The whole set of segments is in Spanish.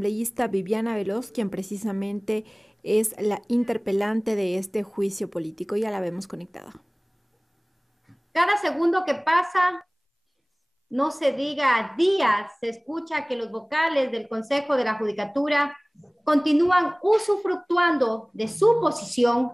asambleísta Viviana Veloz, quien precisamente es la interpelante de este juicio político. Ya la vemos conectada. Cada segundo que pasa, no se diga días, se escucha que los vocales del Consejo de la Judicatura continúan usufructuando de su posición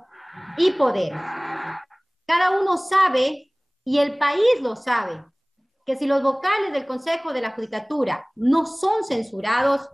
y poder. Cada uno sabe, y el país lo sabe, que si los vocales del Consejo de la Judicatura no son censurados,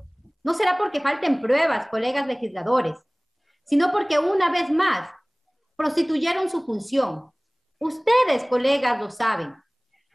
no será porque falten pruebas, colegas legisladores, sino porque una vez más prostituyeron su función. Ustedes, colegas, lo saben,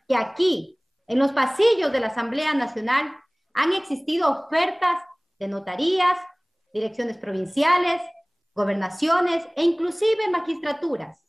que aquí, en los pasillos de la Asamblea Nacional, han existido ofertas de notarías, direcciones provinciales, gobernaciones e inclusive magistraturas.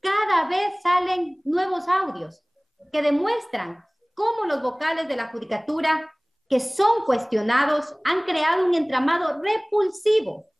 Cada vez salen nuevos audios que demuestran cómo los vocales de la judicatura que son cuestionados han creado un entramado repulsivo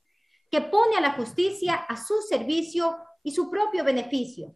que pone a la justicia a su servicio y su propio beneficio.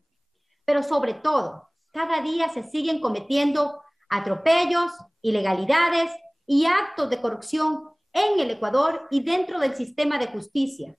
Pero sobre todo, cada día se siguen cometiendo atropellos, ilegalidades y actos de corrupción en el Ecuador y dentro del sistema de justicia.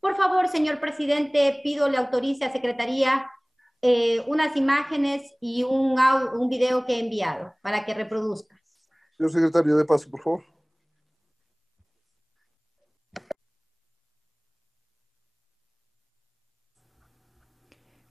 Por favor, señor presidente, pido le autorice a Secretaría eh, unas imágenes y un, un video que he enviado para que reproduzca. Señor secretario, de paso, por favor.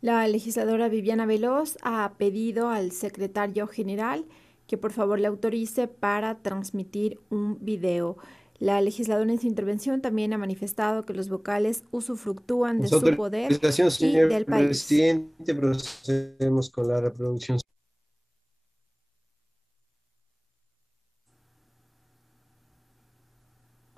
La legisladora Viviana Veloz ha pedido al secretario general que por favor le autorice para transmitir un video. La legisladora en su intervención también ha manifestado que los vocales usufructúan de su poder y del país. Presidente, procedemos con la reproducción.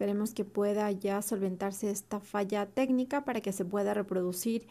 Esperemos que pueda ya solventarse esta falla técnica para que se pueda reproducir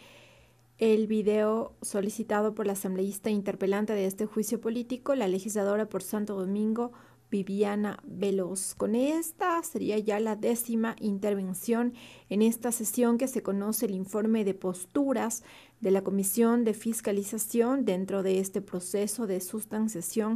el video solicitado por la asambleísta interpelante de este juicio político, la legisladora por Santo Domingo, Viviana Veloz. Con esta sería ya la décima intervención en esta sesión que se conoce el informe de posturas de la Comisión de Fiscalización dentro de este proceso de sustanciación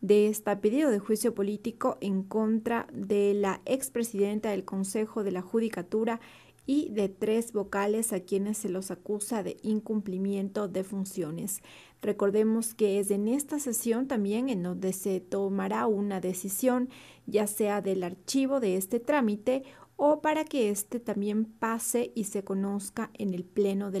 de este pedido de juicio político en contra de la expresidenta del Consejo de la Judicatura y de tres vocales a quienes se los acusa de incumplimiento de funciones. Recordemos que es en esta sesión también en donde se tomará una decisión, ya sea del archivo de este trámite o para que éste también pase y se conozca en el Pleno de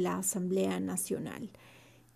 la Asamblea Nacional.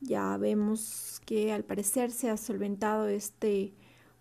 Ya vemos que al parecer se ha solventado este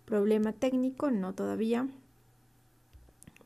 problema técnico, no todavía,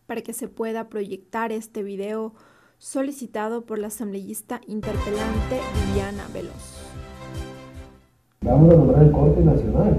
para que se pueda proyectar este video solicitado por la asambleísta interpelante Viviana Veloz. Vamos a nombrar el Corte Nacional,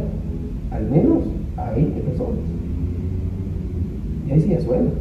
al menos a 20 personas. Y ahí sí ya suena.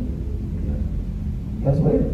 Ya suena.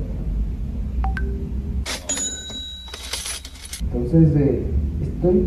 Entonces, eh, estoy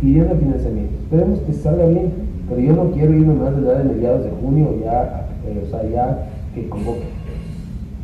pidiendo financiamiento. Esperemos que salga bien, pero yo no quiero irme más allá de mediados de junio, ya, eh, o sea, ya que convoque,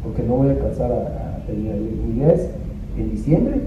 porque no voy a alcanzar a, a tener. Mi idea es en diciembre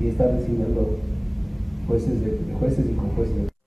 y estar designando jueces, de, jueces y con jueces.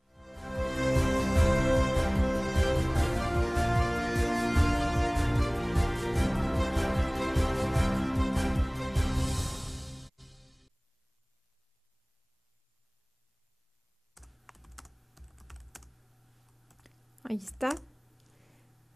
Ahí está.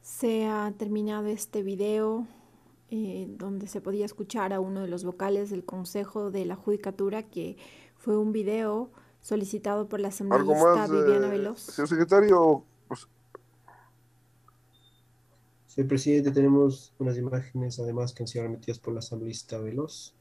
Se ha terminado este video eh, donde se podía escuchar a uno de los vocales del Consejo de la Judicatura, que fue un video solicitado por la asambleísta Viviana Veloz. Señor secretario. Pues... Señor presidente, tenemos unas imágenes además que han sido remitidas por la asambleísta Veloz.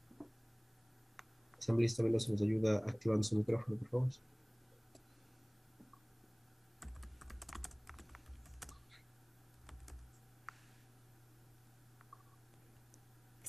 La asambleísta Veloz nos ayuda activando su micrófono, por favor.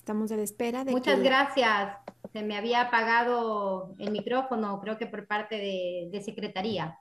Estamos a la espera de Muchas gracias. Se me había apagado el micrófono, creo que por parte de, de Secretaría.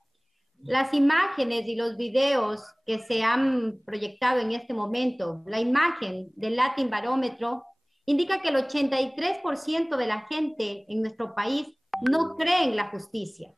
Las imágenes y los videos que se han proyectado en este momento, la imagen del Latin Barómetro indica que el 83% de la gente en nuestro país no cree en la justicia,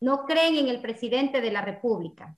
no creen en el presidente de la República.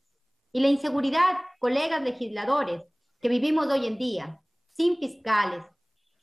Y la inseguridad, colegas legisladores, que vivimos hoy en día, sin fiscales,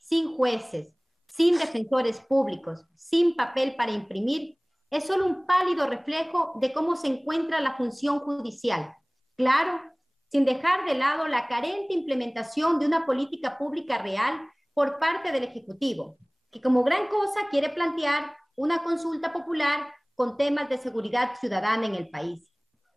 sin jueces, sin defensores públicos, sin papel para imprimir, es solo un pálido reflejo de cómo se encuentra la función judicial. Claro, sin dejar de lado la carente implementación de una política pública real por parte del Ejecutivo, que como gran cosa quiere plantear una consulta popular con temas de seguridad ciudadana en el país.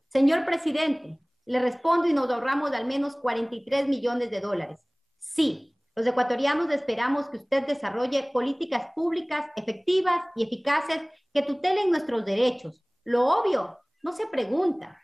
Señor presidente, le respondo y nos ahorramos al menos 43 millones de dólares. Sí, los ecuatorianos esperamos que usted desarrolle políticas públicas efectivas y eficaces que tutelen nuestros derechos. Lo obvio, no se pregunta.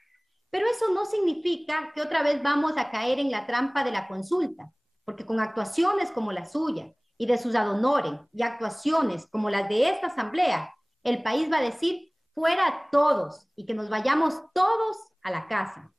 Pero eso no significa que otra vez vamos a caer en la trampa de la consulta, porque con actuaciones como la suya y de sus adonoren y actuaciones como las de esta asamblea, el país va a decir fuera todos y que nos vayamos todos a la casa.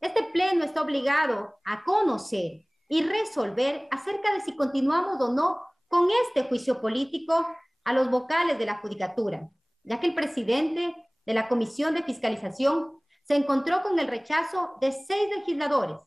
Este pleno está obligado a conocer y resolver acerca de si continuamos o no con este juicio político a los vocales de la judicatura, ya que el presidente de la Comisión de Fiscalización se encontró con el rechazo de seis legisladores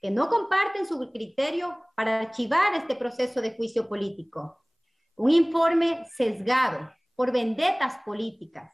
que no comparten su criterio para archivar este proceso de juicio político. Un informe sesgado por vendetas políticas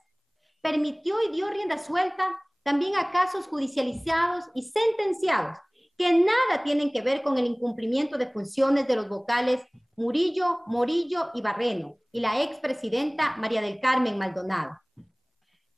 permitió y dio rienda suelta también a casos judicializados y sentenciados que nada tienen que ver con el incumplimiento de funciones de los vocales Murillo, Morillo y Barreno y la expresidenta María del Carmen Maldonado.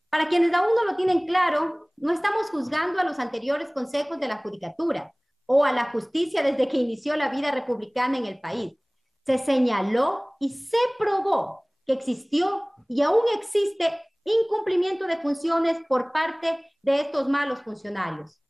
Para quienes aún no lo tienen claro, no estamos juzgando a los anteriores consejos de la Judicatura o a la justicia desde que inició la vida republicana en el país. Se señaló y se probó que existió y aún existe incumplimiento de funciones por parte de estos malos funcionarios.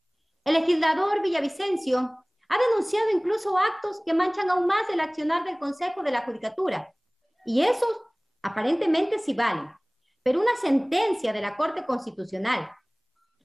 El legislador Villavicencio ha denunciado incluso actos que manchan aún más el accionar del Consejo de la Judicatura. Y esos aparentemente sí valen. Pero una sentencia de la Corte Constitucional,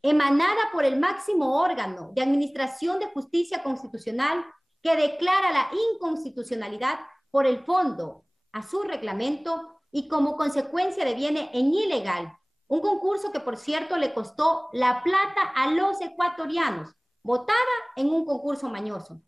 emanada por el máximo órgano de Administración de Justicia Constitucional, que declara la inconstitucionalidad por el fondo a su reglamento y como consecuencia deviene en ilegal un concurso que, por cierto, le costó la plata a los ecuatorianos, votada en un concurso mañoso.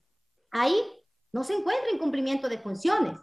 Ahí no se encuentra incumplimiento de funciones.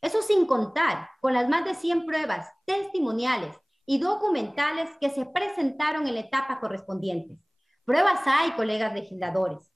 Eso sin contar con las más de 100 pruebas testimoniales y documentales que se presentaron en la etapa correspondiente. Pruebas hay, colegas legisladores,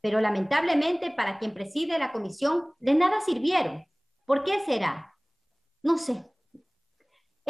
pero lamentablemente para quien preside la comisión de nada sirvieron. ¿Por qué será? No sé,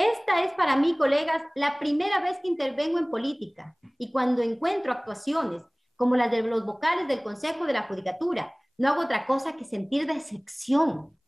esta es para mí, colegas, la primera vez que intervengo en política y cuando encuentro actuaciones como las de los vocales del Consejo de la Judicatura, no hago otra cosa que sentir decepción.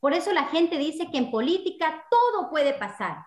Por eso la gente dice que en política todo puede pasar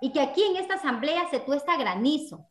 y que aquí en esta asamblea se tuesta granizo.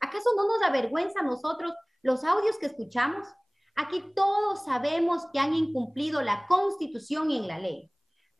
¿Acaso no nos avergüenza a nosotros los audios que escuchamos? Aquí todos sabemos que han incumplido la constitución y en la ley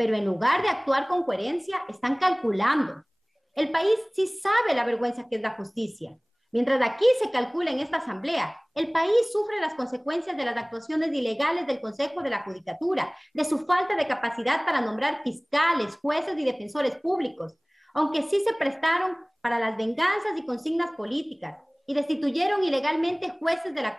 pero en lugar de actuar con coherencia, están calculando. El país sí sabe la vergüenza que es la justicia. Mientras aquí se calcula en esta asamblea, el país sufre las consecuencias de las actuaciones ilegales del Consejo de la Judicatura, de su falta de capacidad para nombrar fiscales, jueces y defensores públicos, aunque sí se prestaron para las venganzas y consignas políticas y destituyeron ilegalmente jueces de la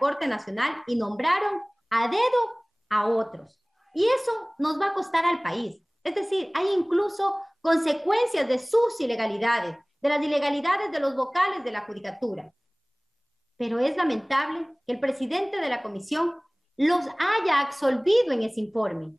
Corte Nacional y nombraron a dedo a otros. Y eso nos va a costar al país. Es decir, hay incluso consecuencias de sus ilegalidades, de las ilegalidades de los vocales de la judicatura. Pero es lamentable que el presidente de la comisión los haya absolvido en ese informe.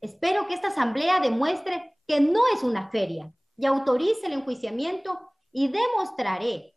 Espero que esta asamblea demuestre que no es una feria y autorice el enjuiciamiento y demostraré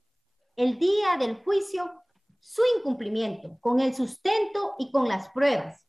el día del juicio su incumplimiento con el sustento y con las pruebas.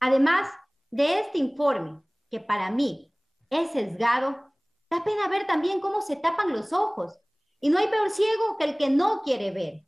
Además, de este informe, que para mí es sesgado, da pena ver también cómo se tapan los ojos. Y no hay peor ciego que el que no quiere ver.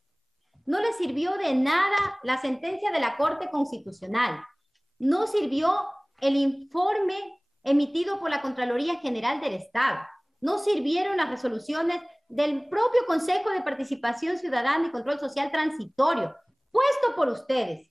No le sirvió de nada la sentencia de la Corte Constitucional. No sirvió el informe emitido por la Contraloría General del Estado. No sirvieron las resoluciones del propio Consejo de Participación Ciudadana y Control Social Transitorio, puesto por ustedes.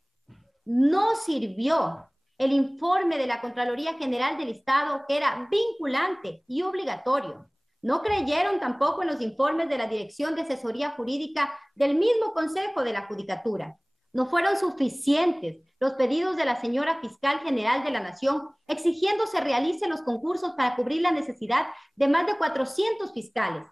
No sirvió el informe de la Contraloría General del Estado, que era vinculante y obligatorio. No creyeron tampoco en los informes de la Dirección de Asesoría Jurídica del mismo Consejo de la Judicatura. no fueron suficientes los pedidos de la señora fiscal general de la Nación exigiendo se realicen los concursos para cubrir la necesidad de más de 400 fiscales.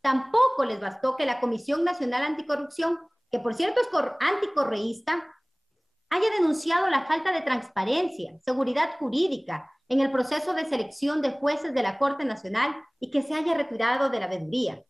Tampoco les bastó que la Comisión Nacional Anticorrupción, que por cierto es anticorreísta, haya denunciado la falta de transparencia, seguridad jurídica en el proceso de selección de jueces de la Corte Nacional y que se haya retirado de la veeduría.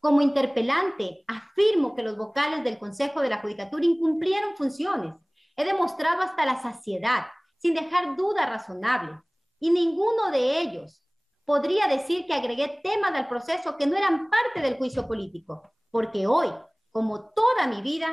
Como interpelante, afirmo que los vocales del Consejo de la Judicatura incumplieron funciones. He demostrado hasta la saciedad, sin dejar duda razonable, y ninguno de ellos podría decir que agregué temas al proceso que no eran parte del juicio político, porque hoy, como toda mi vida,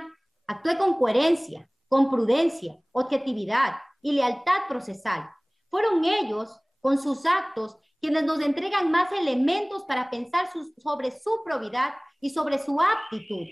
actué con coherencia, con prudencia, objetividad y lealtad procesal. Fueron ellos, con sus actos, quienes nos entregan más elementos para pensar sobre su probidad y sobre su aptitud.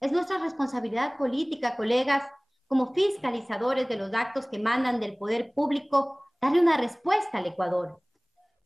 Es nuestra responsabilidad política, colegas, como fiscalizadores de los actos que mandan del poder público, darle una respuesta al Ecuador.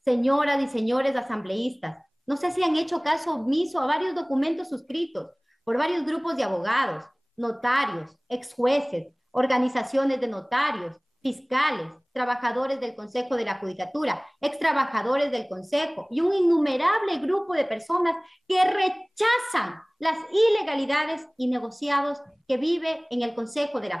Señoras y señores asambleístas, no sé si han hecho caso omiso a varios documentos suscritos por varios grupos de abogados, notarios, ex jueces, organizaciones de notarios, fiscales, trabajadores del Consejo de la Judicatura, ex trabajadores del Consejo y un innumerable grupo de personas que rechazan las ilegalidades y negociados que vive en el Consejo de la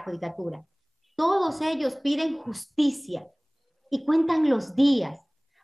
Judicatura. Todos ellos piden justicia y cuentan los días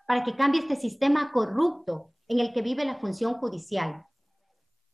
para que cambie este sistema corrupto en el que vive la función judicial.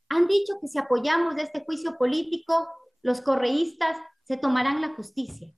Han dicho que si apoyamos este juicio político, los correístas se tomarán la justicia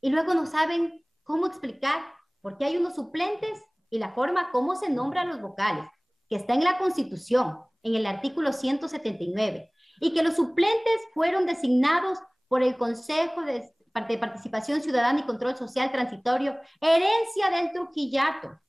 y luego no saben cómo explicar por qué hay unos suplentes y la forma como se nombran los vocales, que está en la Constitución, en el artículo 179, y que los suplentes fueron designados por el Consejo de, de Participación Ciudadana y Control Social Transitorio, herencia del Trujillato.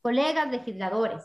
Colegas legisladores,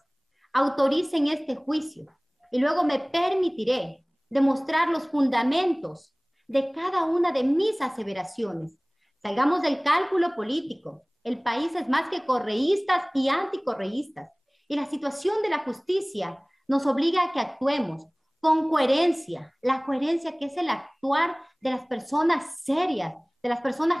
autoricen este juicio y luego me permitiré demostrar los fundamentos de cada una de mis aseveraciones Salgamos del cálculo político. El país es más que correístas y anticorreístas. Y la situación de la justicia nos obliga a que actuemos con coherencia. La coherencia que es el actuar de las personas serias, de las personas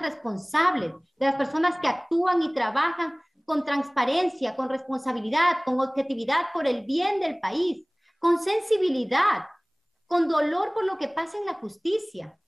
responsables, de las personas que actúan y trabajan con transparencia, con responsabilidad, con objetividad por el bien del país, con sensibilidad, con dolor por lo que pasa en la justicia.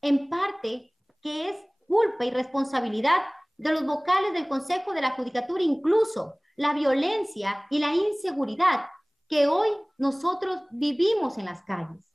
En parte, que es culpa y responsabilidad de los vocales del Consejo de la Judicatura, incluso la violencia y la inseguridad que hoy nosotros vivimos en las calles.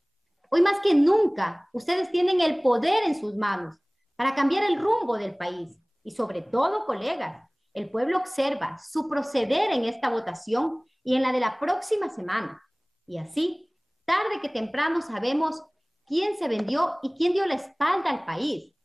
Hoy más que nunca, ustedes tienen el poder en sus manos para cambiar el rumbo del país. Y sobre todo, colegas, el pueblo observa su proceder en esta votación y en la de la próxima semana. Y así, tarde que temprano sabemos quién se vendió y quién dio la espalda al país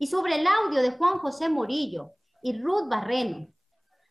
y sobre el audio de Juan José Morillo y Ruth Barreno,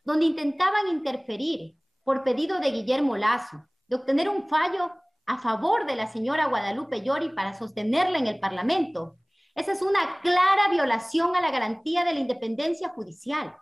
donde intentaban interferir por pedido de Guillermo Lazo, de obtener un fallo a favor de la señora Guadalupe Llori para sostenerla en el Parlamento. Esa es una clara violación a la garantía de la independencia judicial.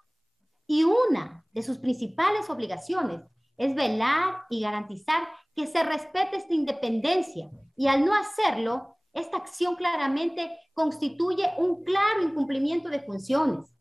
Y una de sus principales obligaciones es velar y garantizar que se respete esta independencia. Y al no hacerlo, esta acción claramente constituye un claro incumplimiento de funciones.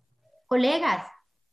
Colegas,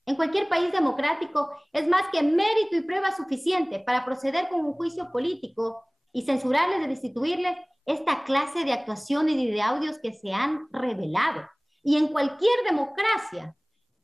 en cualquier país democrático es más que mérito y prueba suficiente para proceder con un juicio político y censurarles y destituirles esta clase de actuaciones y de audios que se han revelado. Y en cualquier democracia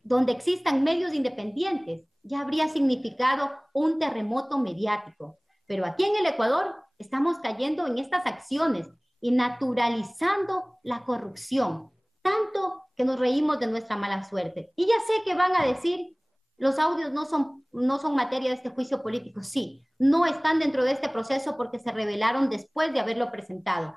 donde existan medios independientes, ya habría significado un terremoto mediático. Pero aquí en el Ecuador estamos cayendo en estas acciones y naturalizando la corrupción, tanto que nos reímos de nuestra mala suerte. Y ya sé que van a decir, los audios no son, no son materia de este juicio político. Sí, no están dentro de este proceso porque se revelaron después de haberlo presentado,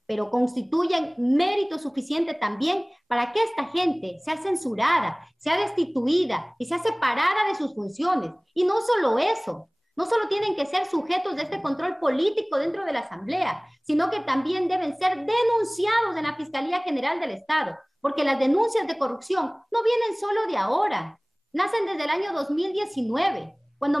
pero constituyen mérito suficiente también para que esta gente sea censurada, sea destituida y sea separada de sus funciones. Y no solo eso, no solo tienen que ser sujetos de este control político dentro de la Asamblea, sino que también deben ser denunciados en la Fiscalía General del Estado, porque las denuncias de corrupción no vienen solo de ahora, nacen desde el año 2019, cuando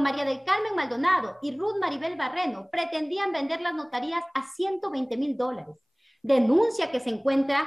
María del Carmen Maldonado y Ruth Maribel Barreno pretendían vender las notarías a 120 mil dólares. Denuncia que se encuentra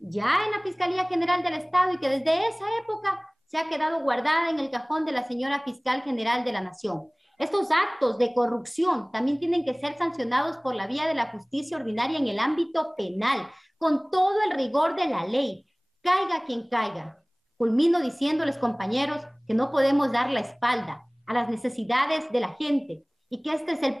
ya en la Fiscalía General del Estado y que desde esa época se ha quedado guardada en el cajón de la señora Fiscal General de la Nación. Estos actos de corrupción también tienen que ser sancionados por la vía de la justicia ordinaria en el ámbito penal, con todo el rigor de la ley, caiga quien caiga. Culmino diciéndoles, compañeros, que no podemos dar la espalda a las necesidades de la gente y que este es el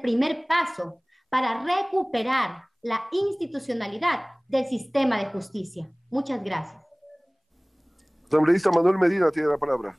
primer paso para recuperar la institucionalidad del sistema de justicia. Muchas gracias. Asambleísta Manuel Medina tiene la palabra.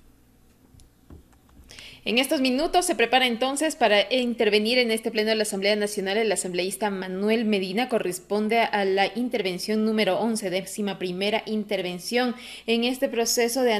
En estos minutos se prepara entonces para intervenir en este pleno de la Asamblea Nacional el asambleísta Manuel Medina. Corresponde a la intervención número 11, décima primera intervención en este proceso de